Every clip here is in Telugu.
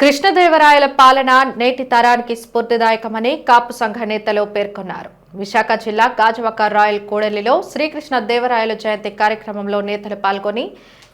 కృష్ణదేవరాయల పాలన నేటి తరానికి స్ఫూర్తిదాయకమని కాపు సంఘ నేతలు పేర్కొన్నారు. విశాఖ జిల్లా గాజువాక రాయల్ కూడలిలో శ్రీకృష్ణ దేవరాయల జయంతి కార్యక్రమంలో నేతలు పాల్గొని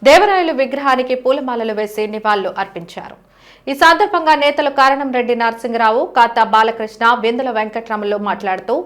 దేవరాయలు విగ్రహానికి పూలమాలలు వేసి నివాళులు అర్పించారు. ఈ సందర్భంగా నేతలు కారణం రెడ్డి నరసింహరావు కాతా బాలకృష్ణ వెందుల వెంకట్రాములు మాట్లాడుతూ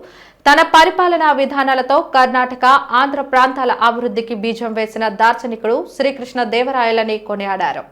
తన పరిపాలనా విధానాలతో కర్ణాటక ఆంధ్ర ప్రాంతాల అభివృద్ధికి బీజం వేసిన దార్శనికుడు శ్రీకృష్ణ దేవరాయలని కొనియాడారు.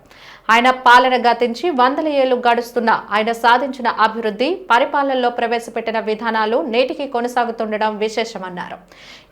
ఆయన పాలన గతించి వందల ఏళ్ళు గడుస్తున్న ఆయన సాధించిన అభివృద్ధి పరిపాలనలో ప్రవేశపెట్టిన విధానాలు నేటికి కొనసాగుతుండడం విశేషమన్నారు.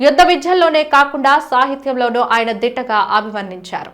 యుద్ధ విద్యల్లోనే కాకుండా సాహిత్యంలోనూ ఆయన దిట్టగా అభివర్ణించారు.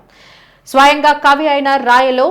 స్వయంగా కవి అయిన రాయలు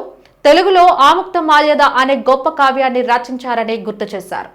తెలుగులో ఆముక్త మాల్యద అనే గొప్ప కావ్యాన్ని రచించారని గుర్తు చేశారు.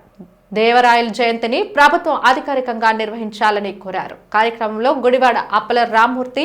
దేవరాయల జయంతిని ప్రభుత్వం అధికారికంగా నిర్వహించాలని కోరారు. కార్యక్రమంలో గుడివాడ అప్పల రామ్మూర్తి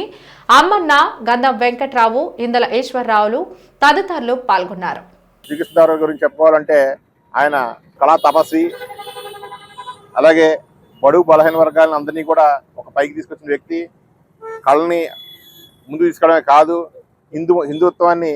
అమ్మన్న గంధం వెంకట్రావు ఇందల ఈశ్వరరావులు తదితరులు పాల్గొన్నారు. శ్రీకృష్ణదేవరాయ గురించి చెప్పుకోవాలంటే ఆయన కళా తపస్వి అలాగే బడుగు బలహీన వర్గాలను అందరినీ కూడా ఒక పైకి తీసుకొచ్చిన వ్యక్తి. కళని ముందు తీసుకోవడమే కాదు హిందూ హిందుత్వాన్ని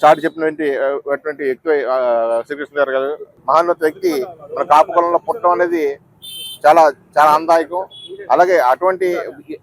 చాటి చెప్పినటువంటి అటువంటి వ్యక్తి ఆ, శ్రీకృష్ణదేవరాయ గారు మహాన్నత వ్యక్తి మన కాపు కులంలో పుట్టడం అనేది చాలా చాలా ఆనందాయకం అలాగే అటువంటి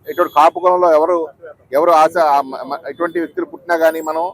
ఇటువంటి కాపు కులంలో ఎవరు ఎవరు ఆశ ఇటువంటి వ్యక్తులు పుట్టినా కానీ మనం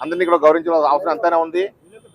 అందరినీ కూడా గౌరవించాల్సిన అవసరం ఎంతైనా ఉంది.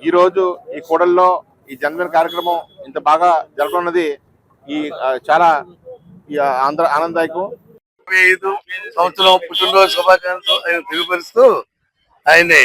ఈ రోజు ఈ కూడల్లో ఈ జన్మదిన కార్యక్రమం ఇంత బాగా జరగనున్నది ఈ చాలా ఈ ఐదు సంవత్సరం పుట్టినరోజు శుభాకాంక్షలు. తెలియపరుస్తూ ఆయన్ని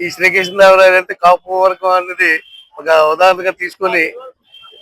ఈ శ్రీకృష్ణదేవరాయలు అంటే కాపు వర్గం అనేది ఒక ఉదాహరణగా తీసుకొని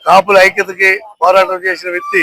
కాపుల ఐక్యతకి పోరాటం చేసిన వ్యక్తి.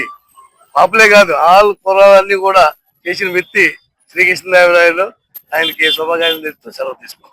కాపులే కాదు ఆల్ కులాలన్నీ కూడా చేసిన వ్యక్తి శ్రీకృష్ణదేవరాయలు. ఆయనకి శుభాకాంక్షలు తెలుస్తూ సెలవు తీసుకుంటాం